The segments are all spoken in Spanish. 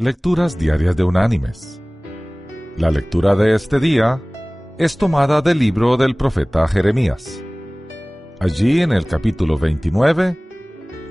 Lecturas Diarias de Unánimes. La lectura de este día es tomada del libro del profeta Jeremías. Allí en el capítulo 29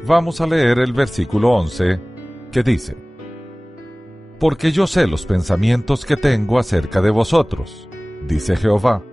vamos a leer el versículo 11 que dice, Porque yo sé los pensamientos que tengo acerca de vosotros, dice Jehová,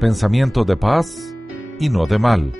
pensamientos de paz y no de mal,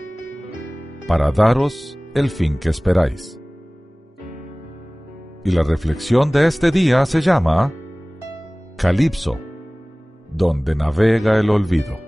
para daros el fin que esperáis. Y la reflexión de este día se llama Calipso, donde navega el olvido.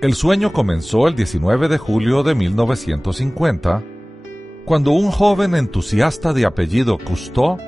El sueño comenzó el 19 de julio de 1950, cuando un joven entusiasta de apellido Cousteau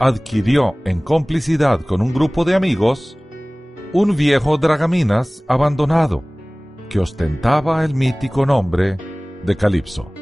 adquirió en complicidad con un grupo de amigos un viejo dragaminas abandonado que ostentaba el mítico nombre de Calipso.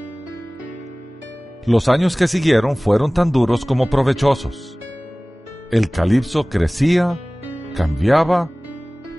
Los años que siguieron fueron tan duros como provechosos. El calipso crecía, cambiaba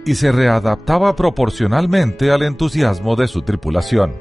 y se readaptaba proporcionalmente al entusiasmo de su tripulación.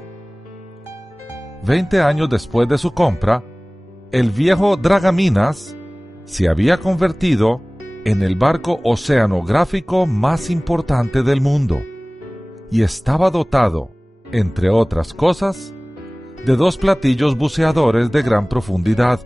Veinte años después de su compra, el viejo Dragaminas se había convertido en el barco oceanográfico más importante del mundo y estaba dotado, entre otras cosas, de dos platillos buceadores de gran profundidad,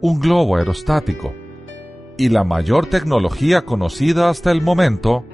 un globo aerostático y la mayor tecnología conocida hasta el momento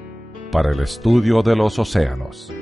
para el estudio de los océanos.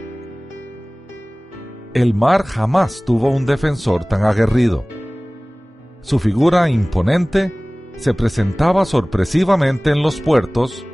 El mar jamás tuvo un defensor tan aguerrido. Su figura imponente se presentaba sorpresivamente en los puertos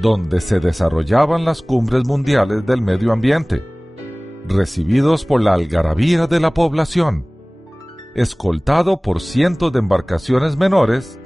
donde se desarrollaban las cumbres mundiales del medio ambiente recibidos por la algarabía de la población, escoltado por cientos de embarcaciones menores,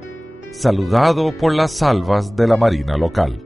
saludado por las salvas de la marina local.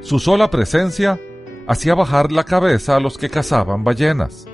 Su sola presencia hacía bajar la cabeza a los que cazaban ballenas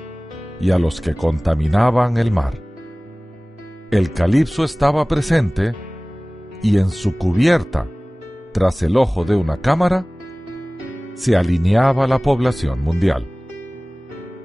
y a los que contaminaban el mar. El calipso estaba presente y en su cubierta, tras el ojo de una cámara, se alineaba la población mundial.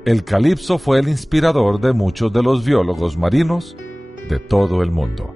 El calipso fue el inspirador de muchos de los biólogos marinos de todo el mundo.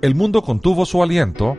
El mundo contuvo su aliento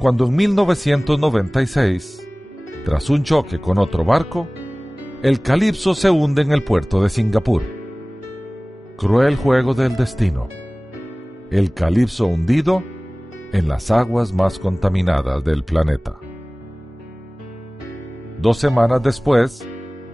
cuando en 1996, tras un choque con otro barco, el calipso se hunde en el puerto de Singapur. Cruel juego del destino. El calipso hundido en las aguas más contaminadas del planeta. Dos semanas después,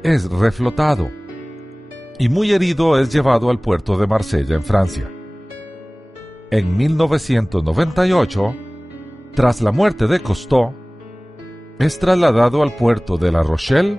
es reflotado y muy herido es llevado al puerto de Marsella en Francia. En 1998, tras la muerte de Cousteau, es trasladado al puerto de La Rochelle,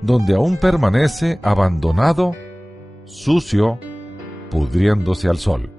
donde aún permanece abandonado, sucio, pudriéndose al sol.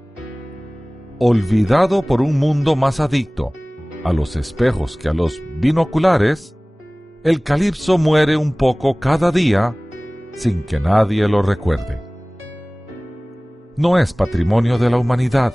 Olvidado por un mundo más adicto a los espejos que a los binoculares, el calipso muere un poco cada día sin que nadie lo recuerde. No es patrimonio de la humanidad,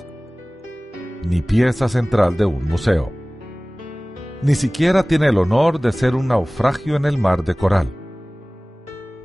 ni pieza central de un museo. Ni siquiera tiene el honor de ser un naufragio en el mar de coral.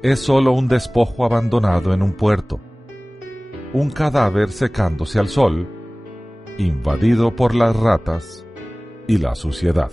Es solo un despojo abandonado en un puerto, un cadáver secándose al sol, invadido por las ratas y la suciedad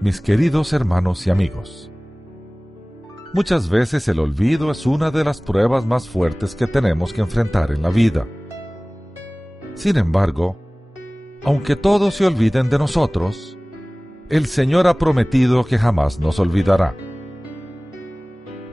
mis queridos hermanos y amigos. Muchas veces el olvido es una de las pruebas más fuertes que tenemos que enfrentar en la vida. Sin embargo, aunque todos se olviden de nosotros, el Señor ha prometido que jamás nos olvidará.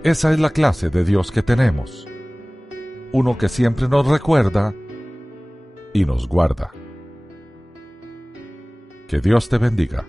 Esa es la clase de Dios que tenemos, uno que siempre nos recuerda y nos guarda. Que Dios te bendiga.